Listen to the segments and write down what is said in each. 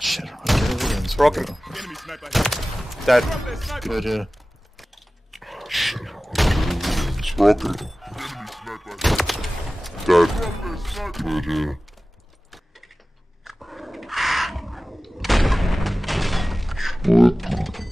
Shit, I'll get over there and Broken. go. Enemy sniper. Dead. Drop the sniper. Good, yeah. It's broken. Dead. Good, yeah. Enemy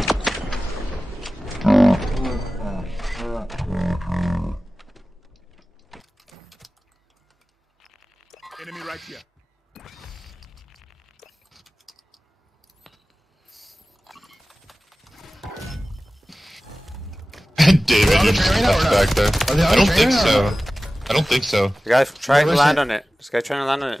David, the you're train just right now or not? back there. Are they on I don't think so. not? I don't think so. The guy's trying to Where's land it? on it. This guy trying to land on it.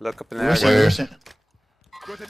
Look up in the Where's air. Where? Where's it?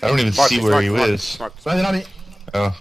I don't even Mark see where mark, he mark, is. mark. Landing on me. Oh.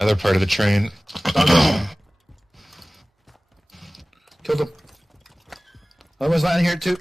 Other part of the train. Killed him. Other one's landing here too.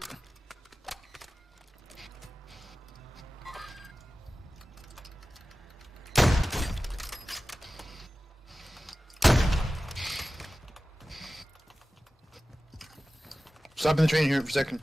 Stopping the train here for a second.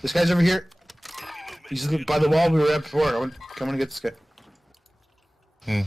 This guy's over here. He's by the wall we were at before. I want, come on and get this guy. Hmm.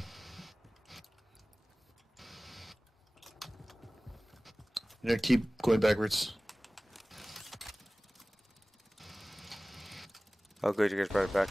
You know, keep going backwards. Oh, good, you guys brought it back.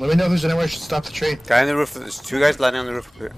Let me know if there's anywhere I should stop the train. Guy on the roof. There's two guys landing on the roof. here.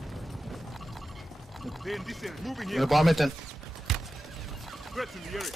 They in this area. Moving I'm gonna bomb it then. Threats in the area.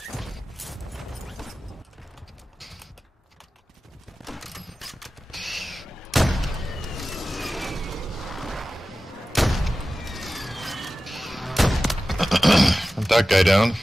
that guy down.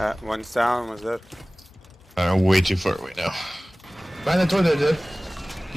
Uh, one's down, one's dead. Uh, way too far away now. Find the door there, dude.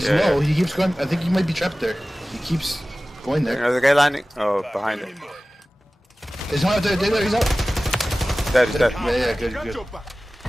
He's Yeah, low. yeah. He keeps going. I think he might be trapped there. He keeps going there. Another guy landing. Oh, behind it. He's not out there. There, he's out. Dead, he's dead. Yeah, yeah, good, good. your.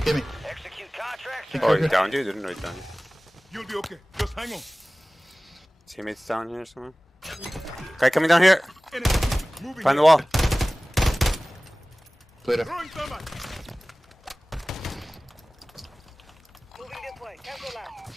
Hit me. Execute contracts. Take Oh, care, he good. downed you? Didn't know he downed you. You'll be okay. Just hang on. Teammates down here somewhere. Guy coming down here. Find the wall. Played him. Throwing thermite. Moving this way. Cancel left.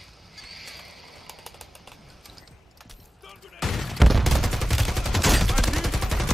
Stun grenade.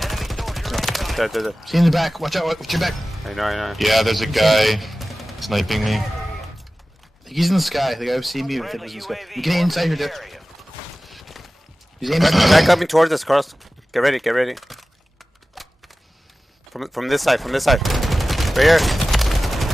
Enemy soldier incoming. Dead, dead, dead. See in the back. Watch out. Watch your back. I know, I know. Yeah, there's a guy sniping me. He's in the sky. The guy who seen me with him Friendly was in the sky. UAV You get inside here, orbiting Dip. the area. He's aiming. Guy coming towards us, Carlos. Get ready, get ready. From from this side, from this side. Right here.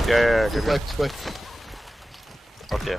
Yeah, yeah, yeah. Good, Quick, good. quick. Okay.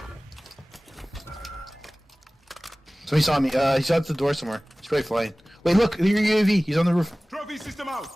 So he saw me. Uh, he's out the door somewhere. He's probably flying. Wait, look. Your UAV. He's on the roof. Trophy system out.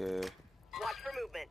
Yeah. Watch for movement.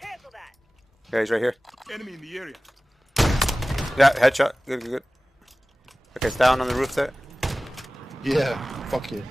Cancel that. Yeah, he's right here. Enemy in the area. Yeah, headshot. Good, good, good. Okay, it's down on the roof there. Yeah. Fuck you.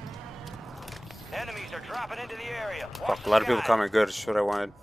Enemies are dropping into the area. Watch Fuck, a lot of people coming. Good, just what I wanted.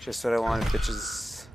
Just what I wanted, bitches.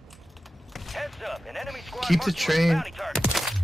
Heads up. An enemy squad Keep the marked you as train. bounty target.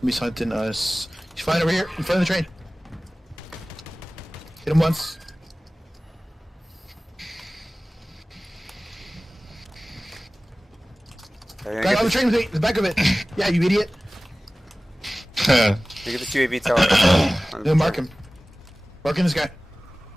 He's hunting us. He's flying over here in front of the train. Hit him once. Are you Guy gonna on the train. The back of it. Yeah, you idiot. Look at get this UAV tower. on the No, mark him. Marking this guy.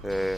Yeah, yeah.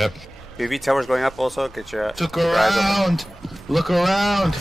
yep. UAV tower's going up also. Get your Look your eyes open. around. Look around.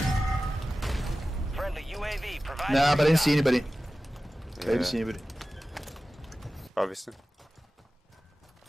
Friendly UAV Nah, but I didn't see recon. anybody. I didn't see anybody. obviously.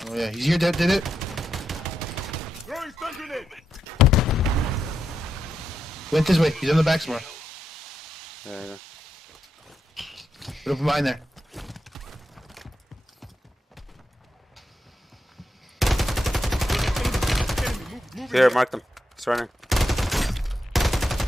Oh yeah, he's here. Did, did it? Throwing stun grenade. Went this way. He's on the back somewhere. Yeah, yeah. Put up behind there. Here, mark them. He's running.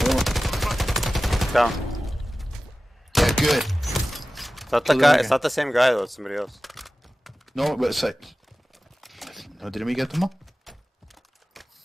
Oh, Down. yeah, good. It's not the Kill the guy. It's not the same guy though. It's somebody else. No, but it's like. No, didn't we get them all?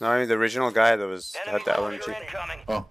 No, the original guy that was Enemy had the soldier LMG. incoming. Oh,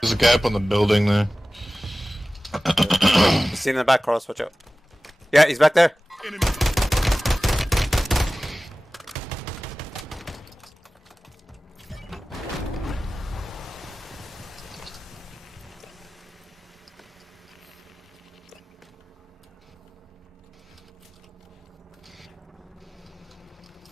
There's a guy up on the building there. You see in the back, Carlos. Watch out. Yeah, he's back there. Enemy.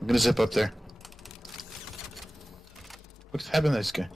I'm gonna zip up there. What's happened to this guy?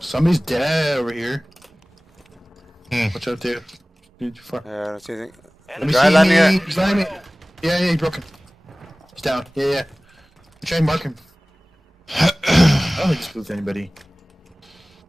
Somebody's dead over here. Hmm. Watch out, dude. Dude, too far. Yeah, let's see anything. Let me Guy see landing He's landing me. Yeah, yeah, he's broken. He's down. Yeah, yeah. I'm trying to mark him. I don't think this with anybody.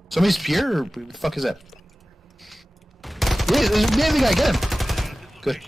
Somebody's here, or what the fuck is that? Yeah, there's a the guy. Get him. Good.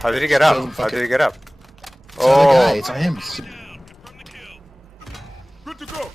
How did he get up? How did he get up? It's not guy. Oh, It's not him. Good to go.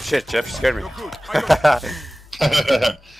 shit, Jeff, you scared me. You're good. I got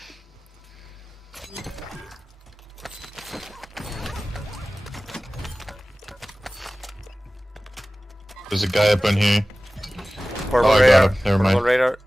There's a guy up in here. Purple Oh, I radar. Never Purple mind. radar.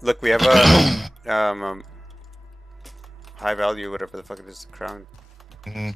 Look, we have a um, um high value, whatever the fuck it is, the crown. Mhm.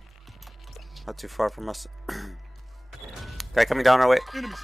Not too far from us. Guy coming down our way. enemy.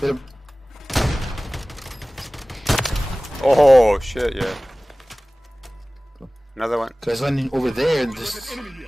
Hit him. Oh shit, yeah. Another one. Guy's landing over there. And There's just enemy here.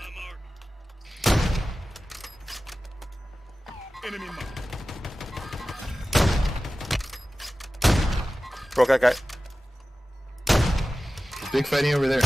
Enemy. Broke that guy. Big fighting over there.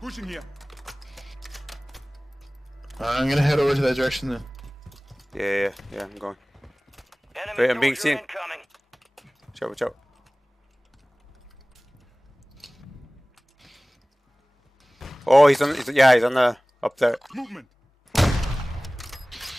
Pushing here. Uh, I'm gonna head over to that direction then. Yeah, yeah, yeah, yeah, I'm going. Enemy Wait, I'm being seen. incoming. Watch out, watch out. Oh, he's on. He's, yeah, he's on the up there Movement.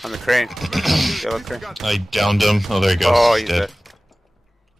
on the crane. Yellow crane. I downed him. Oh, there he goes. Oh, he's dead. dead.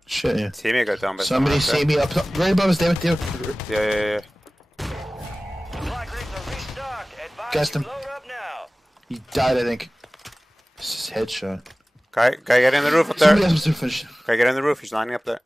Shit, yeah. Teammate got down by Somebody someone see eh? me up top, right above us, David. David. Yeah, yeah, yeah. Supply crates are restocked. Advise Gassed you him. load up now. He died, I think. This is headshot. Guy, guy, get in the roof up Somebody there. else was to finish. Guy, get in the roof. He's lining up there.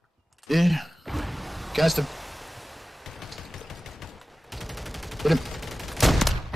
Yeah. Gassed him. Hit him.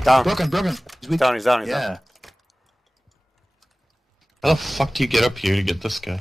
Down. Broken, broken. He's weak. Down. He's down. He's down. Yeah. How the fuck do you get up here to get this guy?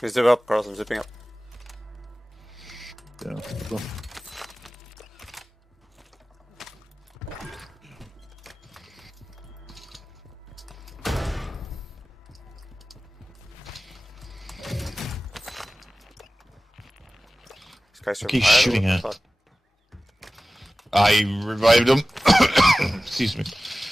He's zip up, Carlos. I'm zipping up. yeah. Cool. This guy's Look, he's shooting at- I revived him. Excuse me.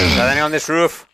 Got any on this roof?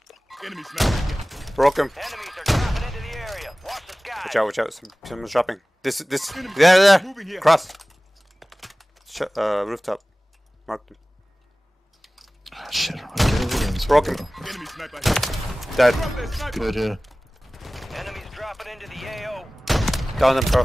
Enemy sniper here. Broke him. Enemies are dropping into the area. Watch the sky. Watch out, watch out. Some, someone's dropping. This, this, Enemy. there, there. Cross. Sh uh, rooftop. Marked him. Ah, shit. I'll get over there and Broken. Enemy sniper here. Dead. Drop that sniper. Good, uh, Enemies dropping into the AO. Down them, Carl.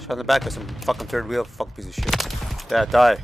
Shot in the back with some fucking third wheel. Fuck piece of shit. Yeah, die.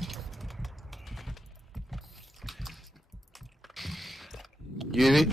UAV. Be advised, enemy attack helo incoming. Shoot it down and secure This guy the here.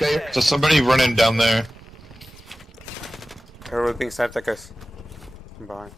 area. So somebody running down there. Everyone's being sniped that guy's from behind.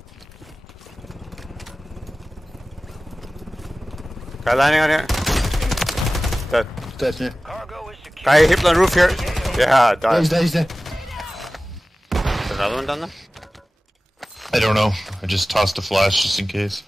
Guy landing on here. Dead. Dead, yeah. Cargo is secure. Guy hit on the roof here. Yeah, Oh, he's died. dead, he's dead. There's another one down there? I don't know. I just tossed a flash just in case.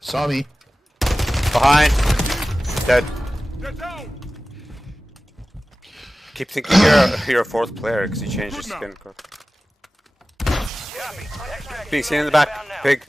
Saw me. Behind. Dead. Down. Keep thinking you're a, you're a fourth player because you changed your Good now. skin. Carl. Being seen in the back. inbound now. Pig.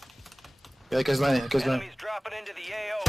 Yeah, that guy's landing. That guy's landing. Enemies dropping into the AO.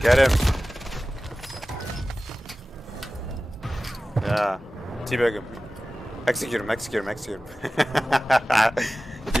Get him. Yeah. Teabag him. Execute him, execute him, execute him.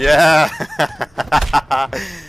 yeah.